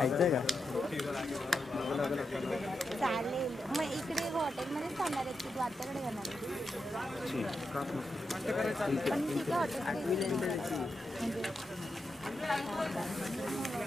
ऐकतंय का? चालेल. मग इकडे हॉटेलमध्येच थांबणार आहेत की तू आत्याकडे जाणार आहेस? पण तिथे हॉटेल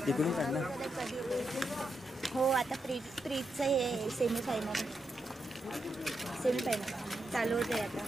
तिकडून काढ ना. हो आता प्री प्रीतचं हे सेमीफायनल सेमीफायनल चालू होते आता.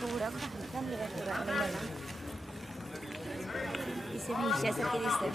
थोडं काही का मिळत तुला मला इथे भिशासारखी दिसते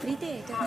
प्रीते क्या